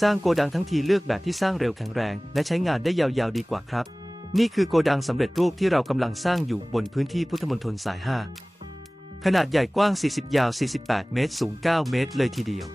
สร้างโกดังทั้งทีเลือกแบบที่สร้างเร็วแข็งแรง และใช้งานได้ยาวๆดีกว่าครับ นี่คือโกดังสำเร็จรูปที่เรากำลังสร้างอยู่บนพื้นที่พุทธมณฑลสาย 5 ขนาดใหญ่กว้าง 40 ยาว 48 เมตร สูง 9 เมตร เลยทีเดียว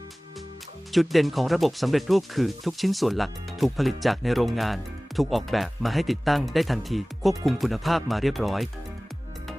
จุดเด่นของระบบสำเร็จรูปคือทุกชิ้นส่วนหลัก ถูกผลิตจากในโรงงาน ถูกออกแบบมาให้ติดตั้งได้ทันที ควบคุมคุณภาพมาเรียบร้อย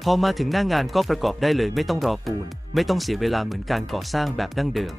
พอมาถึงหน้างานก็ประกอบได้เลยไม่ต้องรอปูน ไม่ต้องเสียเวลาเหมือนการก่อสร้างแบบดั้งเดิม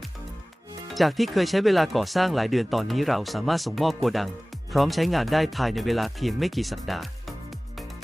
จากที่เคยใช้เวลาก่อสร้างหลายเดือนตอนนี้เราสามารถส่งมอบโกดัง พร้อมใช้งานได้ภายในเวลาเพียงไม่กี่สัปดาห์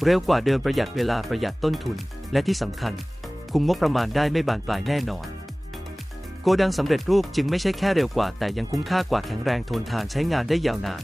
เร็วกว่าเดิมประหยัดเวลาประหยัดต้นทุน และที่สำคัญ คุมงบประมาณได้ไม่บานปลายแน่นอน โกดังสำเร็จรูปจึงไม่ใช่แค่เร็วกว่า แต่ยังคุ้มค่ากว่าแข็งแรงทนทานใช้งานได้ยาวนาน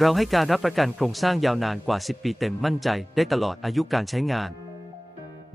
เราให้การรับประกันโครงสร้างยาวนานกว่า 10 ปีเต็มมั่นใจได้ตลอดอายุการใช้งาน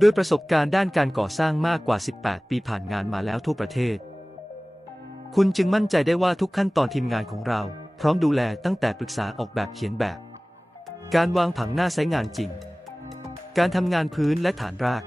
ด้วยประสบการณ์ด้านการก่อสร้างมากกว่า 18 ปีผ่านงานมาแล้วทั่วประเทศ คุณจึงมั่นใจได้ว่าทุกขั้นตอนทีมงานของเรา พร้อมดูแลตั้งแต่ปรึกษาออกแบบเขียนแบบ การวางผังหน้าใช้งานจริง การทำงานพื้นและฐานราก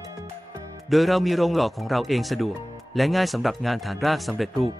โดยเรามีโรงหล่อของเราเองสะดวก และง่ายสำหรับงานฐานรากสำเร็จรูป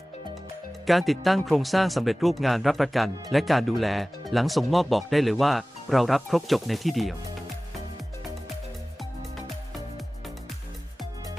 การติดตั้งโครงสร้างสำเร็จรูปงานรับประกัน และการดูแล หลังส่งมอบบอกได้เลยว่า เรารับครบจบในที่เดียว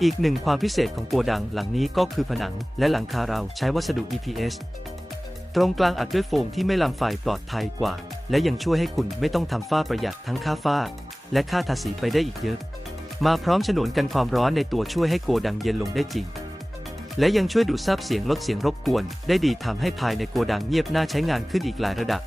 อีกหนึ่งความพิเศษของโกดังหลังนี้ก็คือผนังและหลังคาเราใช้วัสดุ EPS ตรงกลางอัดด้วยโฟมที่ไม่ลามไฟปลอดภัยกว่า และยังช่วยให้คุณไม่ต้องทำฝ้าประหยัดทั้งค่าฝ้า และค่าทาสีไปได้อีกเยอะ มาพร้อมฉนวนกันความร้อนในตัวช่วยให้โกดังเย็นลงได้จริง และยังช่วยดูดซับเสียงลดเสียงรบกวน ได้ดีทำให้ภายในโกดังเงียบน่าใช้งานขึ้นอีกหลายระดับ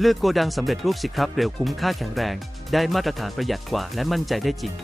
เลือกโกดังสำเร็จรูปสิครับเร็วคุ้มค่าแข็งแรง ได้มาตรฐานประหยัดกว่า และมั่นใจได้จริง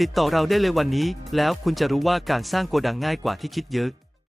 ติดต่อเราได้เลยวันนี้ แล้วคุณจะรู้ว่าการสร้างโกดังง่ายกว่าที่คิดเยอะ